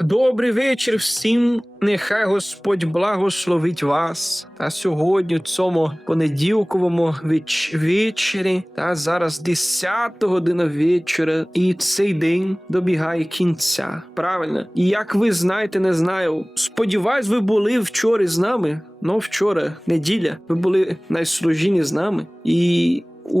Добрий вечір всім. Нехай Господь благословить вас. Та сьогодні, в цьому понеділковому веч- вечорі, та зараз 10 година вечора, і цей день добігає кінця. Правильно? І як ви знаєте, не знаю. Сподіваюсь, ви були вчора з нами. Ну, вчора, неділя, ви були на служінні з нами, і у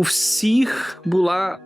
всіх була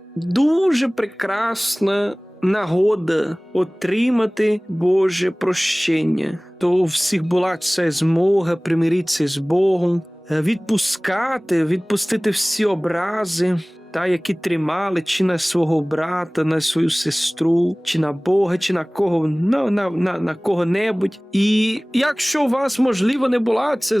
дуже прекрасна нагода отримати Боже прощення. То у всіх була ця змога примиритися з Богом, е, відпускати, відпустити всі образи. Та, які тримали чи на свого брата, на свою сестру, чи на Бога, чи на кого на, на, на, на кого-небудь. І якщо у вас, можливо, не була ця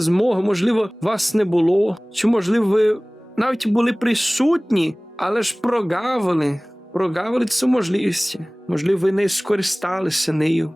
змога, можливо, вас не було, чи можливо, ви навіть були присутні, але ж прогавили, прогавили цю можливість. Можливо, ви не скористалися нею.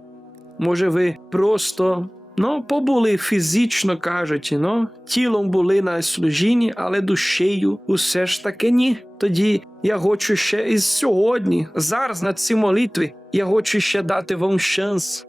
Може, ви просто ну, побули фізично кажучи, ну, тілом були на служінні, але душею усе ж таки ні. Тоді я хочу ще і сьогодні, зараз на цій молитві, я хочу ще дати вам шанс.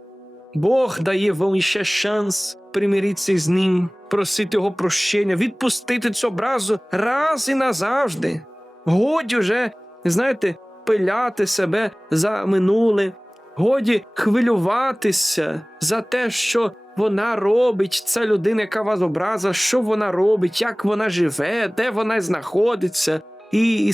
Бог дає вам ще шанс примиритися з ним, просити його прощення, відпустити цю образу раз і назавжди. Годі вже, знаєте, пиляти себе за минуле, годі хвилюватися за те, що вона робить, ця людина, яка вас образила, що вона робить, як вона живе, де вона знаходиться, і, і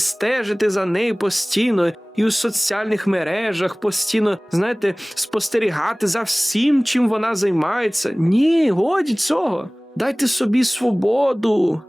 стежити за нею постійно, і у соціальних мережах постійно, знаєте, спостерігати за всім, чим вона займається. Ні, годі цього. Дайте собі свободу.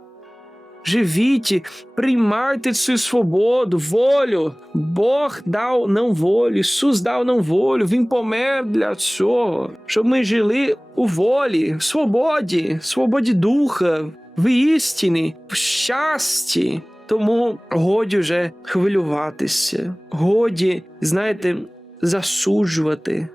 Живіть, приймайте цю свободу, волю. Бог дав нам волю, Ісус дав нам волю, Він помер для цього, щоб ми жили у волі, в свободі, свободі духа, в істині, в щасті. Тому годі вже хвилюватися, годі, знаєте, засуджувати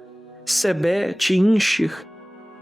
себе чи інших.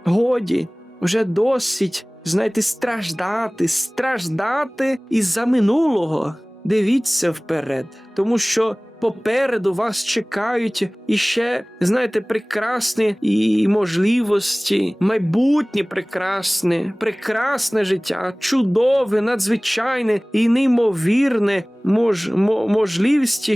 Годі вже досить, знаєте, страждати, страждати із-за минулого. Дивіться вперед, тому що попереду вас чекають іще, знаєте, прекрасні і можливості, майбутнє прекрасне, прекрасне життя, чудове, надзвичайне і неймовірне мож, мо- можливість,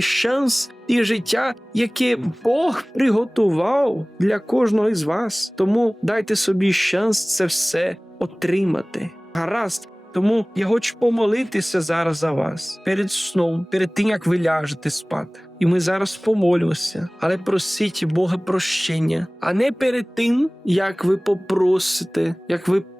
шанс і життя, яке Бог приготував для кожного із вас. Тому дайте собі шанс це все отримати. Гаразд. Тому я хочу помолитися зараз за вас перед сном, перед тим як ви ляжете спати. І ми зараз помолимося, але просіть Бога прощення, а не перед тим, як ви попросите, як ви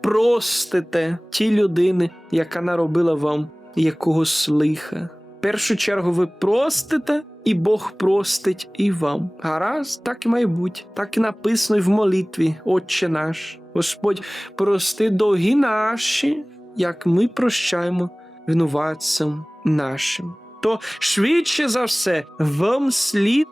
простите ті людини, яка наробила вам якогось лиха. В першу чергу ви простите, і Бог простить і вам. Гаразд, так і має бути, так і написано і в молитві, Отче наш. Господь, прости довгі наші, як ми прощаємо винуватцям нашим. То швидше за все вам слід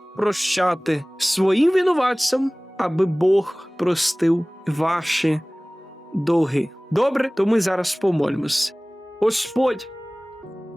прощати своїм винуватцям, аби Бог простив ваші довги. Добре, то ми зараз помолимося. Господь,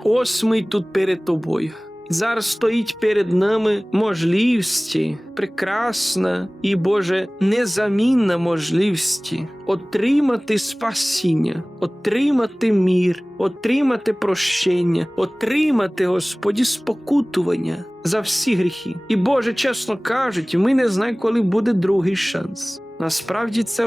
ось ми тут перед тобою. Зараз стоїть перед нами можливості, прекрасна і Боже, незамінна можливість отримати спасіння, отримати мір, отримати прощення, отримати Господі спокутування за всі гріхи. І Боже, чесно кажуть, ми не знаємо, коли буде другий шанс. Насправді це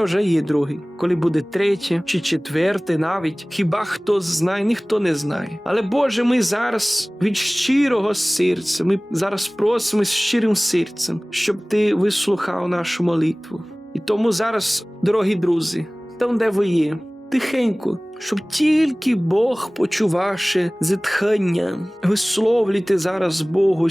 вже є другий. Коли буде третє чи четверте, навіть хіба хто знає, ніхто не знає. Але Боже, ми зараз від щирого серця, ми зараз просимо з щирим серцем, щоб ти вислухав нашу молитву. І тому зараз, дорогі друзі, там, де ви є, тихенько, щоб тільки Бог почув ваше зітхання. Висловлюйте зараз Богу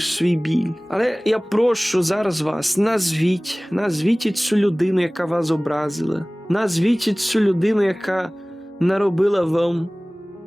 свій біль. Але я прошу зараз вас, назвіть, назвіть цю людину, яка вас образила. Назвіть цю людину, яка наробила вам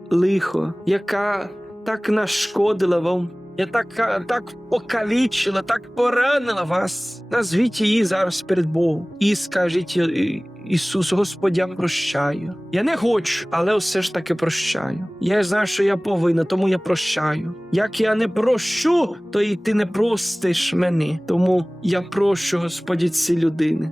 лихо, яка так нашкодила вам. Я так, так покалічила, так поранила вас. Назвіть її зараз перед Богом і скажіть «І- Ісус, Господь, я прощаю. Я не хочу, але все ж таки прощаю. Я знаю, що я повинна, тому я прощаю. Як я не прощу, то і ти не простиш мене. Тому я прощу, Господі, ці людини.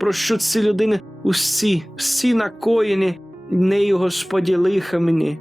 Прощу ці людини усі, всі накоєні нею, Господі, лиха мені.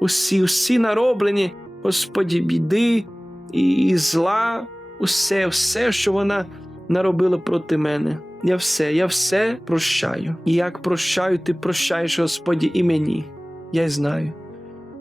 Усі, усі нароблені, Господі, біди і, і зла, усе, все, що вона наробила проти мене. Я все, я все прощаю. І як прощаю, ти прощаєш, Господі, і мені. Я знаю.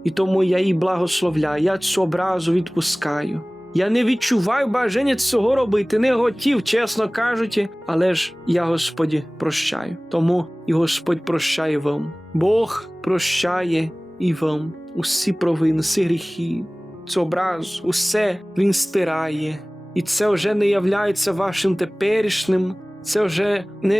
І тому я її благословляю, я цю образу відпускаю. Я не відчуваю бажання цього робити, не готів, чесно кажучи, але ж я Господі прощаю. Тому і Господь прощає вам. Бог прощає і вам усі провини, всі гріхи, цю образу, усе він стирає. І це вже не являється вашим теперішнім, це вже не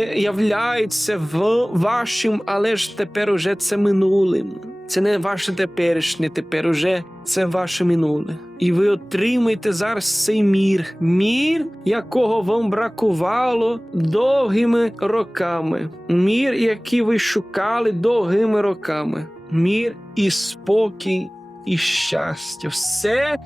являється в вашим, але ж тепер уже це минулим. Це не ваше теперішнє, тепер уже це ваше минуле. І ви отримаєте зараз цей мір, мір, якого вам бракувало довгими роками, мір, який ви шукали довгими роками, мір і спокій, і щастя, все,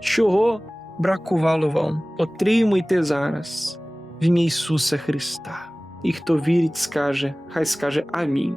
чого бракувало вам, отримуйте зараз в ім'я Ісуса Христа. І хто вірить, скаже, хай скаже Амінь.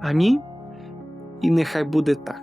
Амінь. І нехай буде так.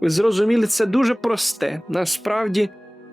Ви зрозуміли, це дуже просте. Насправді,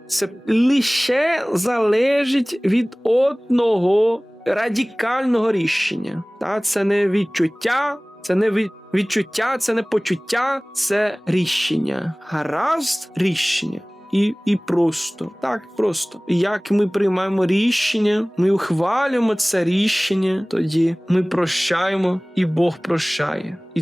це лише залежить від одного радикального рішення. Та це не відчуття, це не відчуття, це не почуття, це рішення. Гаразд рішення. І, і просто так просто. Як ми приймаємо рішення, ми ухвалюємо це рішення, тоді ми прощаємо, і Бог прощає. І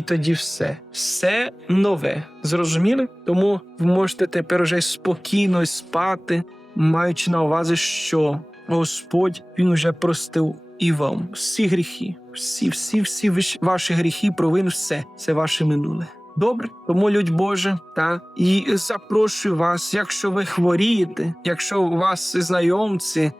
тоді все, все нове. Зрозуміли? Тому ви можете тепер уже спокійно спати, маючи на увазі, що Господь Він уже простив і вам всі гріхи, всі, всі, всі ваші гріхи, провини, все це ваше минуле. Добре, тому людь Боже, та і запрошую вас, якщо ви хворієте, якщо у вас знайомці,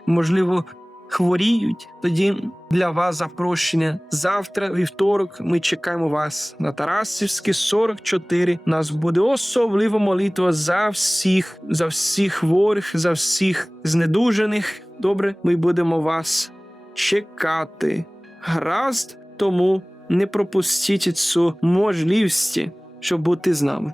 можливо, хворіють, тоді для вас запрошення завтра, вівторок. Ми чекаємо вас на Тарасівській 44. У нас буде особлива молитва за всіх, за всіх хворих, за всіх знедужених. Добре, ми будемо вас чекати. Гаразд, тому не пропустіть цю можливість, щоб бути з нами.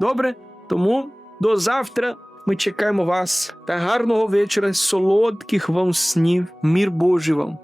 Добре? Тому до завтра ми чекаємо вас та гарного вечора, солодких вам снів, мір Божий вам.